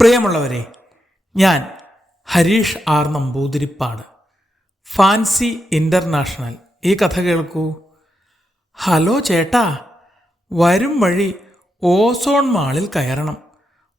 പ്രിയമുള്ളവരെ ഞാൻ Harish R Namboothiripad fancy international ഈ കഥ കേൾക്കൂ. ഹലോ ചേട്ടാ വരും വഴി ഓസോൺ മാളിൽ കയറണം.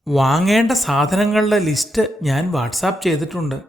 വാങ്ങേണ്ട സാധനങ്ങളുടെ ലിസ്റ്റ് ഞാൻ വാട്സാപ്പ് ചെയ്തിട്ടുണ്ട്.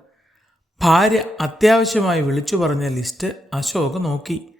ഭാര്യ അത്യാവശ്യമായി വിളിച്ചു പറഞ്ഞ ലിസ്റ്റ് അശോക് നോക്കി.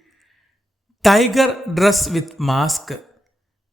Tiger dress with mask.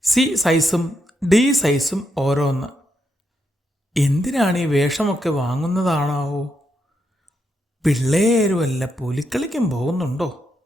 C സൈസും ഡി സൈസും ഓരോന്ന്. എന്തിനാണ് ഈ വേഷമൊക്കെ വാങ്ങുന്നതാണാവോ? പിള്ളേരും വല്ല പുലിക്കളിക്കും പോകുന്നുണ്ടോ?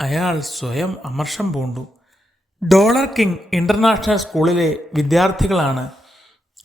അയാൾ സ്വയം അമർഷം പൂണ്ടു. ഡോളർ കിങ് ഇന്റർനാഷണൽ സ്കൂളിലെ വിദ്യാർത്ഥികളാണ്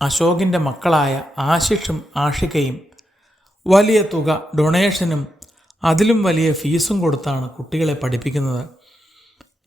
അശോകിന്റെ മക്കളായ ആശിഷും ആഷികയും. വലിയ തുക ഡൊണേഷനും അതിലും വലിയ ഫീസും കൊടുത്താണ് കുട്ടികളെ പഠിപ്പിക്കുന്നത്.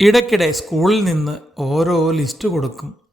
ഇടയ്ക്കിടെ സ്കൂളിൽ നിന്ന് ഓരോ ലിസ്റ്റ് കൊടുക്കും.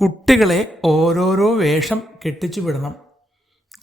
കുട്ടികളെ ഓരോരോ വേഷം കെട്ടിച്ചു വിടണം.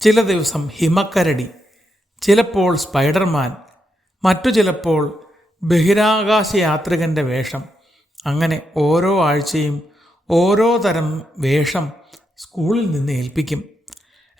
ചില ദിവസം ഹിമക്കരടി ചിലപ്പോൾ സ്പൈഡർമാൻ മറ്റു ചിലപ്പോൾ ബഹിരാകാശ യാത്രികന്റെ വേഷം. അങ്ങനെ ഓരോ ആഴ്ചയും ഓരോ തരം വേഷം സ്കൂളിൽ നിന്ന് ഏൽപ്പിക്കും.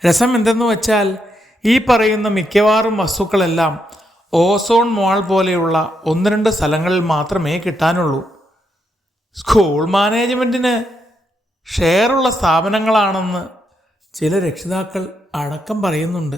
രസം എന്തെന്ന് വച്ചാൽ ഈ പറയുന്ന മിക്കവാറും വസ്തുക്കളെല്ലാം ഓസോൺ മോൾ പോലെയുള്ള ഒന്ന് രണ്ട് സ്ഥലങ്ങളിൽ മാത്രമേ കിട്ടാനുള്ളൂ. സ്കൂൾ മാനേജ്മെന്റിന് ഷെയറുള്ള സ്ഥാപനങ്ങളാണെന്ന് ചില രക്ഷിതാക്കൾ അടക്കം പറയുന്നുണ്ട്.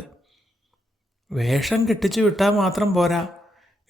വേഷം കെട്ടിച്ചു വിട്ടാൽ മാത്രം പോരാ.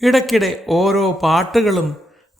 ഇടയ്ക്കിടെ ഓരോ പാട്ടുകളും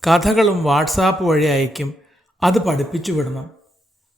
കഥകളും വാട്സാപ്പ് വഴി അയക്കും. അത് പഠിപ്പിച്ചു വിടണം.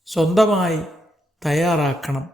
സ്വന്തമായി തയ്യാറാക്കണം.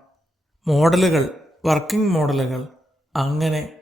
മോഡലുകൾ വർക്കിംഗ് മോഡലുകൾ. അങ്ങനെ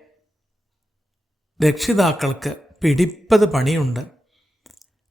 രക്ഷിതാക്കൾക്ക് പിടിപ്പത് പണിയുണ്ട്.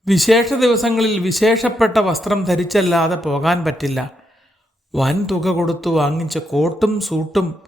വിശേഷ ദിവസങ്ങളിൽ വിശേഷപ്പെട്ട വസ്ത്രം ധരിച്ചല്ലാതെ പോകാൻ പറ്റില്ല. വൻ തുക കൊടുത്തു വാങ്ങിച്ച കോട്ടും സൂട്ടും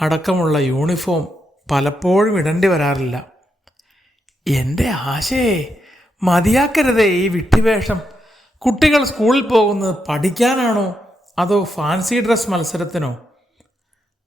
അടക്കമുള്ള യൂണിഫോം പലപ്പോഴും ഇടേണ്ടി വരാറില്ല. എന്റെ ആശയെ മതിയാക്കരുതേ ഈ വിട്ടിവേഷം കുട്ടികൾ സ്കൂളിൽ പോകുന്നത് പഠിക്കാനാണോ അതോ ഫാൻസി ഡ്രസ് മത്സരത്തിനോ?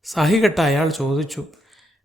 സഹികെട്ട അയാൾ ചോദിച്ചു.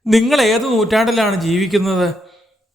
നിങ്ങൾ ഏത് നൂറ്റാണ്ടിലാണ് ജീവിക്കുന്നത്?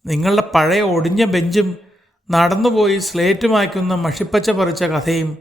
നിങ്ങളുടെ പഴയ ഒടിഞ്ഞ ബെഞ്ചും നടന്നുപോയി സ്ലേറ്റ് മായ്ക്കുന്ന മഷിപ്പച്ച പറിച്ച കഥയും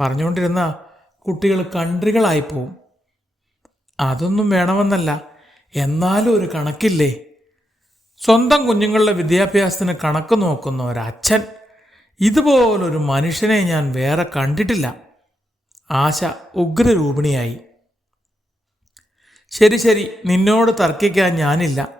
പറഞ്ഞുകൊണ്ടിരുന്ന കുട്ടികൾ കൺട്രികളായിപ്പോവും. അതൊന്നും വേണമെന്നല്ല എന്നാലും ഒരു കണക്കില്ലേ? സ്വന്തം കുഞ്ഞുങ്ങളുടെ വിദ്യാഭ്യാസത്തിന് കണക്ക് നോക്കുന്ന ഒരച്ഛൻ ഇതുപോലൊരു മനുഷ്യനെ ഞാൻ വേറെ കണ്ടിട്ടില്ല. ആശ ഉഗ്രരൂപിണിയായി. ശരി ശരി നിന്നോട് തർക്കിക്കാൻ ഞാനില്ല.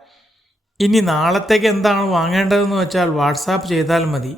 ഇനി നാളത്തേക്ക് എന്താണ് വാങ്ങേണ്ടതെന്ന് വെച്ചാൽ വാട്സാപ്പ് ചെയ്താൽ മതി.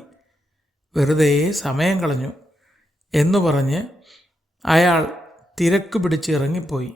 വെറുതെ സമയം കളഞ്ഞു. എന്ന് പറഞ്ഞ് അയാൾ തിരക്ക് പിടിച്ച് ഇറങ്ങിപ്പോയി.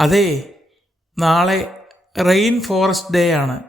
അതേ നാളെ റെയിൻ ഫോറസ്റ്റ് ഡേ ആണ്.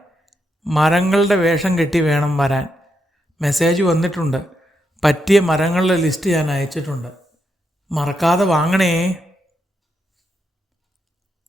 മരങ്ങളുടെ വേഷം കെട്ടി വേണം വരാൻ. മെസ്സേജ് വന്നിട്ടുണ്ട്. പറ്റിയ മരങ്ങളുടെ ലിസ്റ്റ് ഞാൻ അയച്ചിട്ടുണ്ട്. മറക്കാതെ വാങ്ങണേ.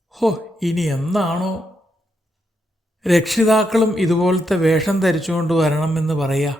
ഹോ ഇനി എന്നാണോ രക്ഷിതാക്കളും ഇതുപോലത്തെ വേഷം ധരിച്ചുകൊണ്ട് വരണമെന്ന് പറയാ.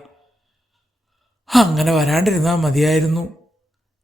അങ്ങനെ വരാണ്ടിരുന്നാൽ മതിയായിരുന്നു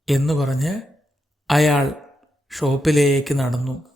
എന്ന് പറഞ്ഞ് അയാൾ ഷോപ്പിലേക്ക് നടന്നു.